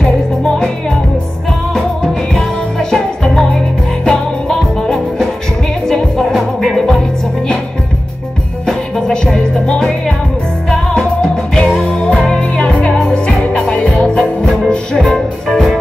возвращаюсь домой, я устал, я возвращаюсь домой, там бабара, шумит детвора, улыбается мне. Возвращаюсь домой, я устал, белая карусель на поле закружит.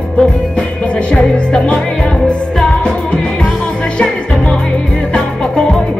Футбол Возвращаюсь домой, я устал. Я возвращаюсь домой, там покой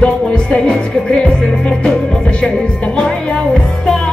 Дом мой стоит, как крейсер в порту Возвращаюсь домой, я устал.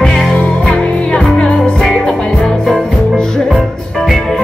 Белая карусель на поля закружит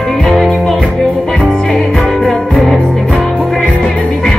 Я не помню потерь Родных снега укрыли меня.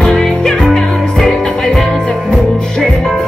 Белая карусель на поля закружит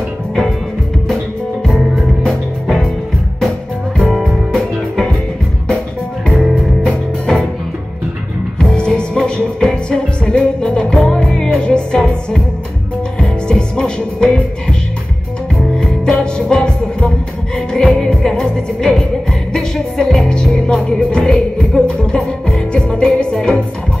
гораздо теплее. Дышится легче, и ноги быстрее бегут туда Где смотрели салют с тобой.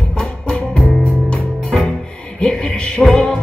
И хорошо,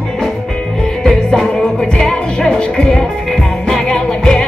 ты за руку держишь крепко На голове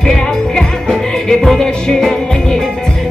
крепко И будущее манит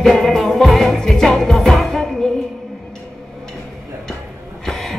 в моем цветет в глазах огни.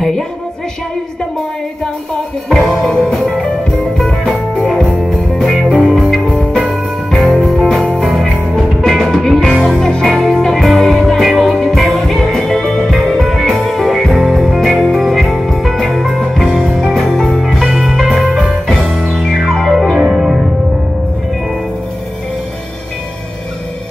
Я возвращаюсь домой, там пахнет морем